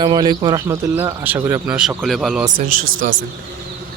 আসসালামু আলাইকুম রহমতুল্লাহ। আশা করি আপনারা সকলে ভালো আছেন, সুস্থ আছেন।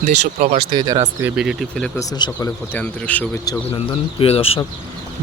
দেশ ও প্রবাস থেকে যারা আজকের ভিডিওটি ফেলে করেছেন সকলের প্রতি আন্তরিক শুভেচ্ছা, অভিনন্দন। প্রিয় দর্শক,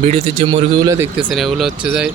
ভিডিওতে যে মুরগিগুলো দেখতেছেন, এগুলো হচ্ছে যাই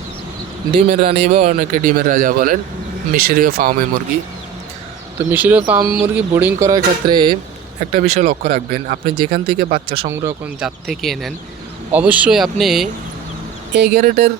ডিমের রানী বা অনেকে ডিমের রাজা বলেন, মিশরীয় ফার্মে মুরগি। তো মিশরীয় ফার্ম মুরগি বোর্ডিং করার ক্ষেত্রে একটা বিষয় লক্ষ্য রাখবেন, আপনি যেখান থেকে বাচ্চা সংগ্রহ করেন যার থেকে এনেন অবশ্যই আপনি এই গ্যারেটের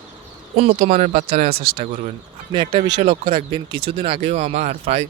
উন্নত মানের বাচ্চা নেওয়ার চেষ্টা করবেন। আপনি একটা বিষয় লক্ষ্য রাখবেন, কিছুদিন আগেও আমার প্রায়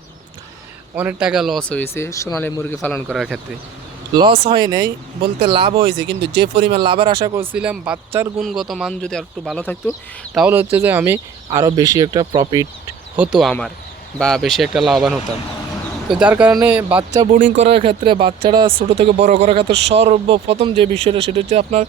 অনেক টাকা লস হয়েছে সোনালী মুরগি পালন করার ক্ষেত্রে। লস হয় নাই বলতে লাভ হয়েছে, কিন্তু যে পরিমাণ লাভের আশা করছিলাম, বাচ্চার গুণগত মান যদি আর একটু ভালো থাকতো, তাহলে হচ্ছে যে আমি আরও বেশি একটা প্রফিট হতো আমার, বা বেশি একটা লাভবান হতাম। তো যার কারণে বাচ্চা বোর্ডিং করার ক্ষেত্রে বাচ্চাটা ছোটো থেকে বড় করার ক্ষেত্রে সর্বপ্রথম যে বিষয়টা, সেটা হচ্ছে আপনার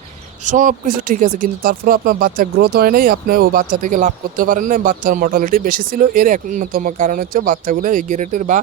সব কিছু ঠিক আছে, কিন্তু তারপরেও আপনার বাচ্চা গ্রোথ হয় নাই, আপনি ও বাচ্চা থেকে লাভ করতে পারেন নাই, বাচ্চার মর্টালিটি বেশি ছিল। এর এক অন্যতম কারণ হচ্ছে বাচ্চাগুলো এই গ্রেটের বা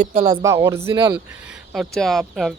এ প্লাস বা অরিজিনাল হচ্ছে আপনার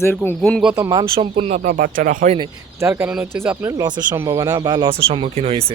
যেরকম গুণগত মান সম্পূর্ণ আপনার বাচ্চাটা হয় নাই, যার কারণে হচ্ছে যে আপনার লসের সম্ভাবনা বা লসের সম্মুখীন হয়েছে।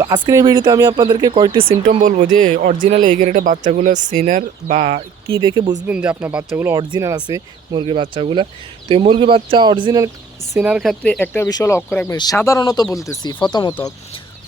তো আজকের এই ভিডিওতে আমি আপনাদেরকে কয়েকটি সিমটম বলব যে অরিজিনাল এই গ্রেডের বাচ্চাগুলো সিনার বা কি দেখে বুঝবেন যে আপনার বাচ্চাগুলো অরিজিনাল আছে মুরগির বাচ্চাগুলো। তো এই মুরগি বাচ্চা অরিজিনাল সিনার ক্ষেত্রে একটা বিষয় লক্ষ্য রাখবেন, সাধারণত বলতেছি, প্রথমত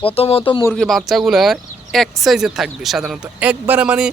প্রথমত মুরগি বাচ্চাগুলো এক সাইজের থাকবে সাধারণত। একবারে মানে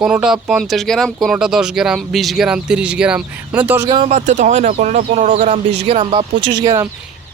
কোনোটা পঞ্চাশ গ্রাম, কোনোটা দশ গ্রাম, বিশ গ্রাম, তিরিশ গ্রাম মানে দশ গ্রামের বাচ্চা তো হয় না, কোনোটা পনেরো গ্রাম, বিশ গ্রাম বা পঁচিশ গ্রাম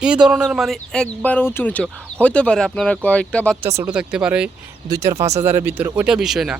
এই ধরনের মানে একবার উঁচু নিচু হতে পারে, আপনারা কয়েকটা বাচ্চা ছোটো থাকতে পারে, দুই চার পাঁচ হাজারের ভিতরে, ওইটা বিষয় না।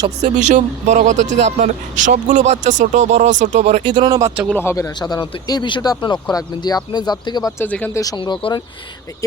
সবচেয়ে বিষয় বড় কথা হচ্ছে যে আপনার সবগুলো বাচ্চা ছোট, বড় ছোট, বড়, এই ধরনের বাচ্চাগুলো হবে না সাধারণত। এই বিষয়টা আপনি লক্ষ্য রাখবেন যে আপনি যার থেকে বাচ্চা যেখান থেকে সংগ্রহ করেন,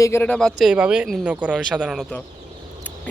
এই গ্রেডের বাচ্চা এভাবে নির্ণয় করা হয় সাধারণত।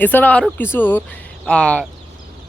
এছাড়া আরও কিছু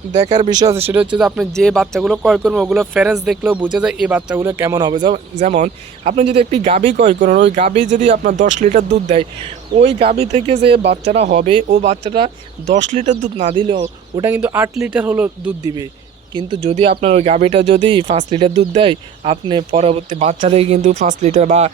দেখার বিষয় আছে, সেটা হচ্ছে যে আপনি যে বাচ্চাগুলো ক্রয় করবেন, ওগুলো ফেরেন্স দেখলেও বুঝে যায় এই বাচ্চাগুলো কেমন হবে। যেমন- আপনি যদি একটি গাবি ক্রয় করেন, ওই গাবি যদি আপনার দশ লিটার দুধ দেয়, ওই গাবি থেকে যে বাচ্চাটা হবে, ও বাচ্চাটা দশ লিটার দুধ না দিলেও ওটা কিন্তু আট লিটার হলো দুধ দিবে। কিন্তু যদি আপনার ওই গাবিটা যদি পাঁচ লিটার দুধ দেয়, আপনি পরবর্তী বাচ্চা থেকে কিন্তু পাঁচ লিটার বা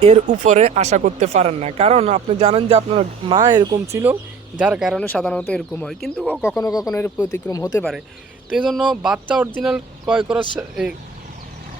এর উপরে আশা করতে পারেন না। কারণ আপনি জানেন যে আপনার মা এরকম ছিল যার কারণে সাধারণত এরকম হয়। কিন্তু কখনো কখনো এর প্রতিক্রম হতে পারে। তো এই জন্য বাচ্চা অরিজিনাল ক্রয় করার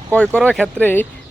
ক্রয় করার ক্ষেত্রে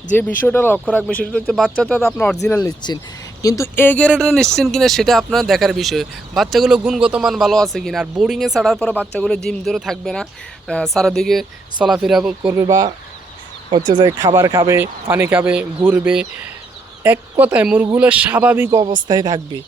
যে বিষয়টা লক্ষ্য রাখবেন সেটা হচ্ছে বাচ্চাটা আপনি অরিজিনাল নিচ্ছেন। কিন্তু এ গ্রেডের নিচ্ছেন কিনা সেটা আপনার দেখার বিষয়। বাচ্চাগুলো গুণগত মান ভালো আছে কিনা? আর বোর্ডিংয়ে ছাড়ার পরে বাচ্চাগুলো জিম ধরে থাকবে না। সারাদিকে চলাফেরা করবে বা হচ্ছে যে খাবার খাবে, পানি খাবে, ঘুরবে। এক কথায় মুরগুলো স্বাভাবিক অবস্থায় থাকবে।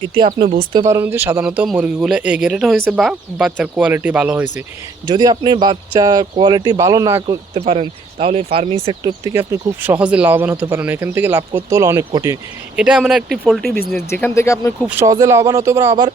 এতে আপনি বুঝতে পারবেন যে সাধারণত মুরগিগুলো এ গ্রেড হয়েছে বা বাচ্চার কোয়ালিটি ভালো হয়েছে। যদি আপনি বাচ্চা কোয়ালিটি ভালো না করতে পারেন তাহলে ফার্মিং সেক্টর থেকে আপনি খুব সহজে লাভবান হতে পারেন। এখান থেকে লাভ করতে হলে অনেক কঠিন। এটা এমন একটি পোলট্রি বিজনেস যেখান থেকে আপনি খুব সহজে লাভবান হতে পারেন, আবার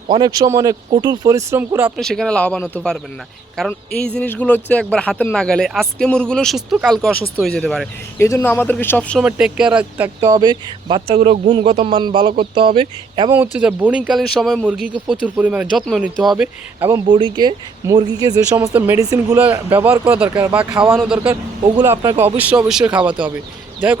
অনেক সময় অনেক কঠোর পরিশ্রম করে আপনি সেখানে লাভবান হতে পারবেন না। কারণ এই জিনিসগুলো হচ্ছে একবার হাতের নাগালে, আজকে মুরগুলো সুস্থ, কালকে অসুস্থ হয়ে যেতে পারে। এই জন্য আমাদেরকে সবসময় টেক কেয়ার থাকতে হবে বাচ্চাগুলো গুণগত মান ভালো করতে হবে, এবং হচ্ছে যে বোর্ডিংকালীন সময় মুরগিকে প্রচুর পরিমাণে যত্ন নিতে হবে, এবং বডিকে মুরগিকে যে সমস্ত মেডিসিনগুলো ব্যবহার করা দরকার বা খাওয়ানো দরকার ওগুলো আপনাকে অবশ্যই অবশ্যই খাওয়াতে হবে। যাই হোক,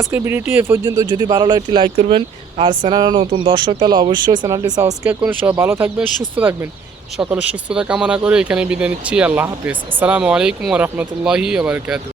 আজকের ভিডিওটি এ পর্যন্ত। যদি ভালো লাগে, একটি লাইক করবেন। আর চ্যানেলে নতুন দর্শক, তাহলে অবশ্যই চ্যানেলটি সাবস্ক্রাইব করুন সবাই ভালো থাকবেন, সুস্থ থাকবেন। সকলের সুস্থতা কামনা করে এখানে বিদায় নিচ্ছি। আল্লাহ হাফিজ। আসসালামু আলাইকুম রহমতুল্লাহি আবরকাত